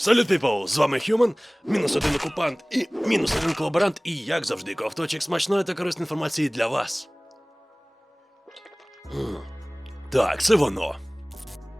Салют, people! З вами Human, мінус один окупант і мінус один колаборант, і як завжди, ковточок смачної та корисної інформації для вас. Так, це воно.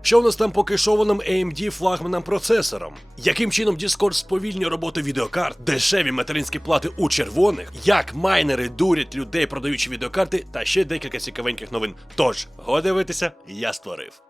Що в нас там по кешованим AMD флагманам процесорам? Яким чином Discord сповільнює роботу відеокарт, дешеві материнські плати у червоних, як майнери дурять людей, продаючи відеокарти, та ще декілька цікавеньких новин. Тож, го дивитися, я створив.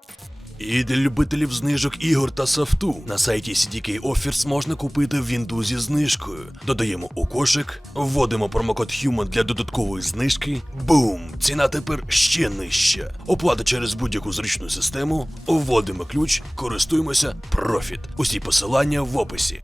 І для любителів знижок ігор та софту на сайті CDK Offers можна купити Windows зі знижкою. Додаємо у кошик, вводимо промокод HUMAN для додаткової знижки. Бум! Ціна тепер ще нижча. Оплата через будь-яку зручну систему. Вводимо ключ, користуємося, профіт. Усі посилання в описі.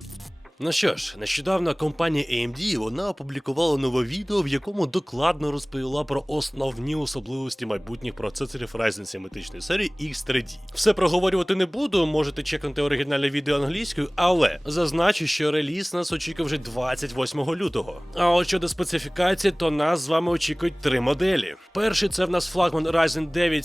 Ну що ж, нещодавно компанія AMD вона опублікувала нове відео, в якому докладно розповіла про основні особливості майбутніх процесорів Ryzen 7 серії X3D. Все проговорювати не буду, можете чекнути оригінальне відео англійською, але зазначу, що реліз нас очікує вже 28 лютого. А от щодо специфікації, то нас з вами очікують три моделі. Перший це в нас флагман Ryzen 9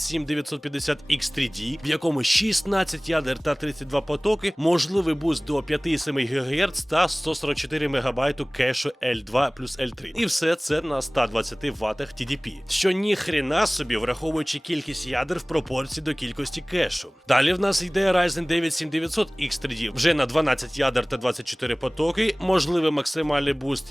7950 X3D, в якому 16 ядер та 32 потоки, можливий буст до 5,7 ГГц та 144 МБ кешу L2 плюс L3. І все це на 120 Вт TDP, що ніхрена собі враховуючи кількість ядер в пропорції до кількості кешу. Далі в нас йде Ryzen 9 7900 X3D вже на 12 ядер та 24 потоки, можливий максимальний буст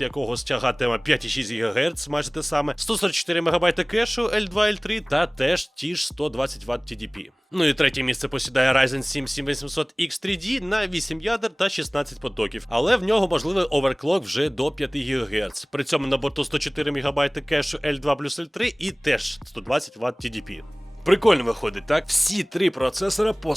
якого стягатиме 5,6 ГГц, майже те саме, 144 МБ кешу L2 L3 та теж ті ж 120 Вт TDP. Ну і третє місце посідає Ryzen 7 7800 X3D на 8 ядер та 16 потоків, але в нього можливий оверклок вже до 5 ГГц. При цьому на борту 104 МБ кешу L2 плюс L3 і теж 120 Вт TDP. Прикольно виходить, так? Всі три процесора по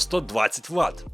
120 Вт.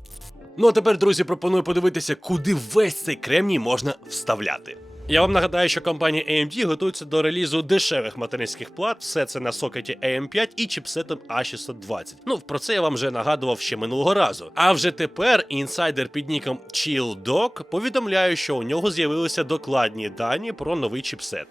Ну а тепер, друзі, пропоную подивитися, куди весь цей кремній можна вставляти. Я вам нагадаю, що компанія AMD готується до релізу дешевих материнських плат, все це на сокеті AM5 і чіпсетом A620. Ну, про це я вам вже нагадував ще минулого разу. А вже тепер інсайдер під ніком ChillDog повідомляє, що у нього з'явилися докладні дані про новий чіпсет.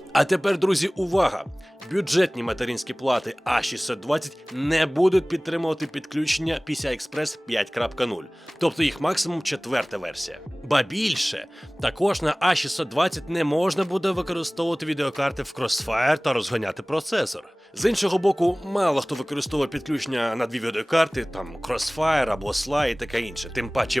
А тепер, друзі, увага! Бюджетні материнські плати А620 не будуть підтримувати підключення PCI-Express 5.0, тобто їх максимум четверта версія. Ба більше, також на А620 не можна буде використовувати відеокарти в Crossfire та розганяти процесор. З іншого боку, мало хто використовує підключення на дві відеокарти, там Crossfire або SLI і таке інше, тим паче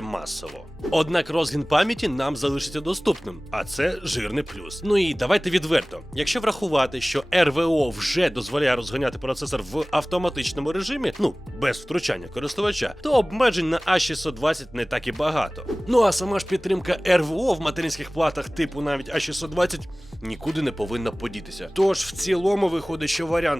масово. Однак розгін пам'яті нам залишиться доступним, а це жирний плюс. Ну і давайте відверто. Якщо врахувати, що РВО вже дозволяє розганяти процесор в автоматичному режимі, ну без втручання користувача, то обмежень на A620 не так і багато. Ну а сама ж підтримка РВО в материнських платах типу навіть A620 нікуди не повинна подітися. Тож в цілому виходить, що варіант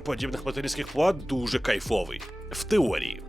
подібних материнських плат дуже кайфовий. В теорії.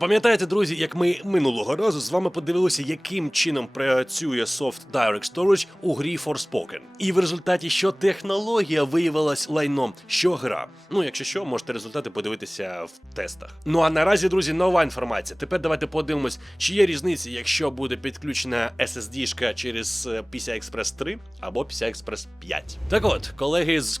Пам'ятаєте, друзі, як ми минулого разу з вами подивилися, яким чином працює Soft Direct Storage у грі Forspoken. І в результаті, що технологія виявилась лайном, що гра. Ну, якщо що, можете результати подивитися в тестах. Ну а наразі, друзі, нова інформація. Тепер давайте подивимось, чи є різниця, якщо буде підключена SSD-шка через е, PCI Express 3 або PCI Express 5. Так от, колеги з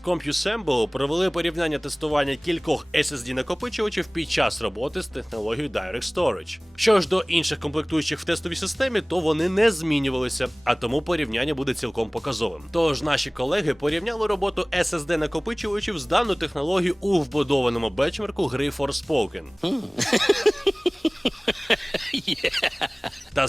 CompuSemble провели порівняння тестування кількох SSD накопичувачів під час роботи з технологією Direct Storage. Що ж до інших комплектуючих в тестовій системі, то вони не змінювалися, а тому порівняння буде цілком показовим. Тож наші колеги порівняли роботу SSD накопичувачів з даною технологією у вбудованому бенчмарку гри Forspoken. Та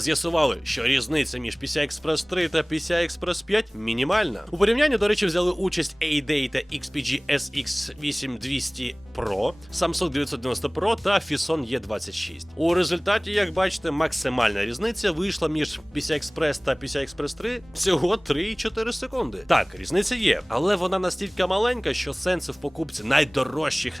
з'ясували, що різниця між PCI Express 3 та PCI Express 5 мінімальна. У порівнянні, до речі, взяли участь A-Data XPG SX8200 Pro, Samsung 990 Pro та Fison E26. У результаті, як бачите, максимальна різниця вийшла між PCI Express та PCI Express 3 всього 3,4 секунди. Так, різниця є, але вона настільки маленька, що сенсу в покупці найдорожчих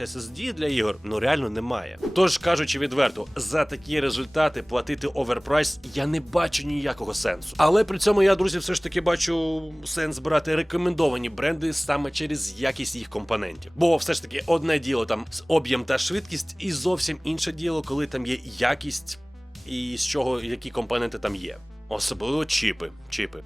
SSD для ігор ну реально немає. Тож кажучи відверто, за такі результати платити оверпрайс я не бачу ніякого сенсу. Але при цьому я, друзі, все ж таки бачу сенс брати рекомендовані бренди саме через якість їх компонентів. Бо все ж таки одне діло там з об'єм та швидкість, і зовсім інше діло, коли там є якість і з чого які компоненти там є. Особливо чіпи. чіпи.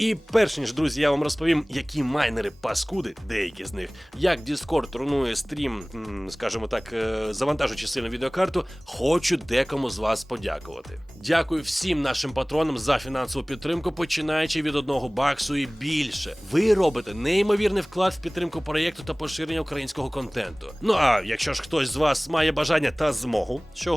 І перш ніж, друзі, я вам розповім, які майнери паскуди, деякі з них, як Discord руйнує стрім, скажімо так, е, завантажуючи сильно відеокарту, хочу декому з вас подякувати. Дякую всім нашим патронам за фінансову підтримку, починаючи від одного баксу і більше. Ви робите неймовірний вклад в підтримку проєкту та поширення українського контенту. Ну а якщо ж хтось з вас має бажання та змогу, що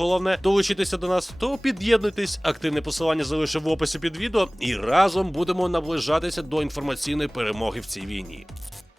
головне, долучитися до нас, то під'єднуйтесь. Активне посилання залишив в описі під відео, і разом будемо наближатися до інформаційної перемоги в цій війні.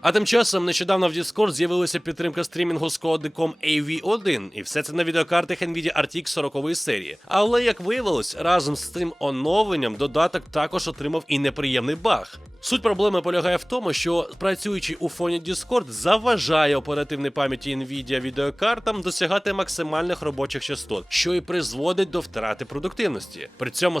А тим часом нещодавно в Discord з'явилася підтримка стрімінгу з кодиком AV1, і все це на відеокартах Nvidia RTX 40 серії. Але як виявилось, разом з цим оновленням додаток також отримав і неприємний баг. Суть проблеми полягає в тому, що працюючи у фоні Discord заважає оперативній пам'яті Nvidia відеокартам досягати максимальних робочих частот, що і призводить до втрати продуктивності. При цьому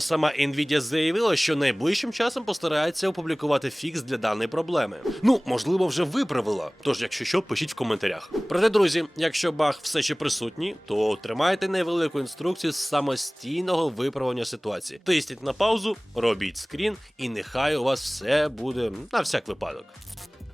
сама Nvidia заявила, що найближчим часом постарається опублікувати фікс для даної проблеми. Ну, можливо, вже виправила. Тож, якщо що, пишіть в коментарях. Проте, друзі, якщо баг все ще присутній, то тримайте невелику інструкцію з самостійного виправлення ситуації. Тисніть на паузу, робіть скрін, і нехай у вас все буде на всяк випадок.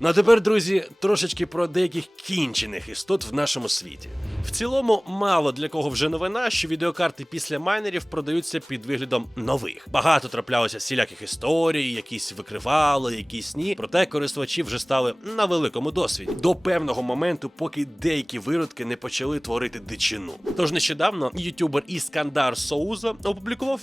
Ну а тепер, друзі, трошечки про деяких кінчених істот в нашому світі. В цілому, мало для кого вже новина, що відеокарти після майнерів продаються під виглядом нових. Багато траплялося всіляких історій, якісь викривали, якісь ні. Проте користувачі вже стали на великому досвіді до певного моменту, поки деякі виродки не почали творити дичину. Тож нещодавно ютубер Іскандар Соуза опублікував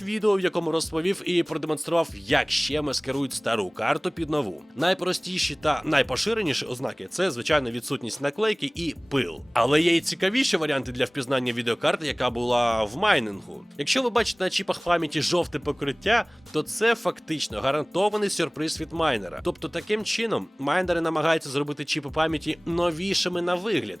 відео, в якому розповів і продемонстрував, як ще маскирують стару карту під нову. Найпростіші та найпоширеніші ознаки це звичайно відсутність наклейки і пил. Але є і цікавіші варіанти для впізнання відеокарти, яка була в майнингу. Якщо ви бачите на чіпах пам'яті жовте покриття, то це фактично гарантований сюрприз від майнера. Тобто таким чином майнери намагаються зробити чіпи пам'яті новішими на вигляд,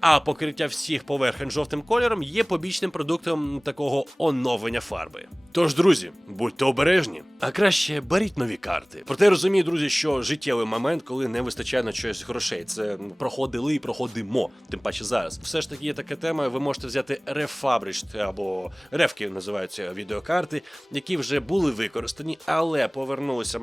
а покриття всіх поверхень жовтим кольором є побічним продуктом такого оновлення фарби. Тож, друзі, будьте обережні, а краще беріть нові карти. Проте розумію, друзі, що життєвий момент, коли не вистачає на щось грошей, це проходили і проходимо. Тим паче зараз. Все ж таки є така тема. Ви можете взяти рефабричт або ревки називаються відеокарти, які вже були використані, але повернулися в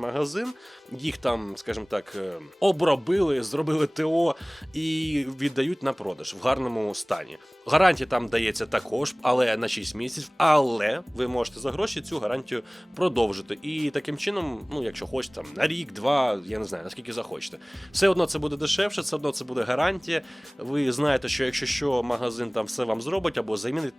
магазин. Їх там, скажімо так, е, обробили, зробили ТО і віддають на продаж в гарному стані. Гарантія там дається також, але на 6 місяців. Але ви можете за гроші цю гарантію продовжити. І таким чином, ну якщо хочете, там на рік, два, я не знаю, наскільки захочете. Все одно це буде дешевше, все одно це буде гарантія. Ви знаєте, що якщо що, магазин там все вам зробить або замінить,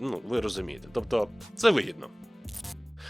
ну ви розумієте. Тобто це вигідно.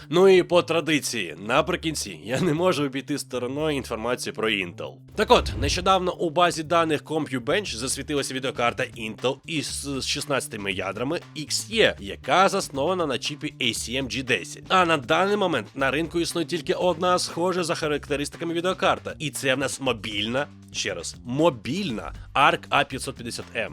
Ну і по традиції, наприкінці, я не можу обійти стороною інформацію про Intel. Так от, нещодавно у базі даних CompuBench засвітилася відеокарта Intel із 16 ядрами XE, яка заснована на чіпі ACM G10. А на даний момент на ринку існує тільки одна схожа за характеристиками відеокарта, і це в нас мобільна. Ще раз, мобільна ARC A550M.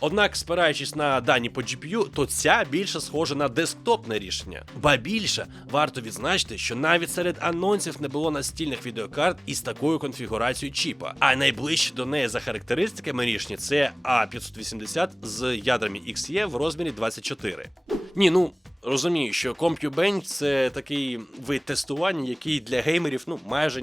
Однак, спираючись на дані по GPU, то ця більше схожа на десктопне рішення. Ба більше, варто відзначити, що навіть серед анонсів не було настільних відеокарт із такою конфігурацією чіпа. А найближче до неї за характеристиками рішення це А 580 з ядрами XE в розмірі 24. Ні, ну. Розумію, що CompuBench – це такий вид тестування, який для геймерів ну майже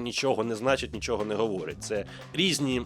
нічого не значить, нічого не говорить. Це різні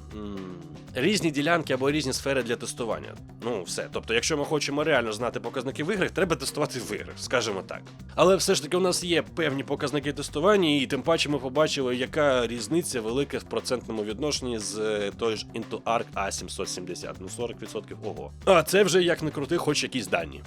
різні ділянки або різні сфери для тестування. Ну все. Тобто, якщо ми хочемо реально знати показники в іграх, треба тестувати в іграх, скажімо так. Але все ж таки у нас є певні показники тестування, і тим паче ми побачили, яка різниця велика в процентному відношенні з е, той ж Intel Arc A770. Ну 40% ого. А це вже як не крути, хоч якісь дані.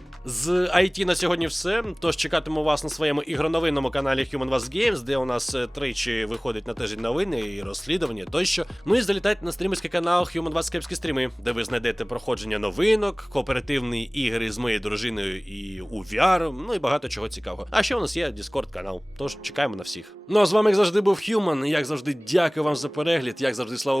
З IT на сьогодні все. Тож чекатиму вас на своєму ігроновинному каналі Human Was Games, де у нас е, тричі виходить на тиждень новини і розслідування тощо. Ну і залітайте на стрімерський канал Human Was Кепські стріми, де ви знайдете проходження новинок, кооперативні ігри з моєю дружиною і у VR, ну і багато чого цікавого. А ще у нас є Discord канал. Тож чекаємо на всіх. Ну а з вами, як завжди, був Human. Як завжди, дякую вам за перегляд, як завжди, слава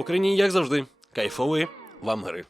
Україні, як завжди, кайфової вам гри.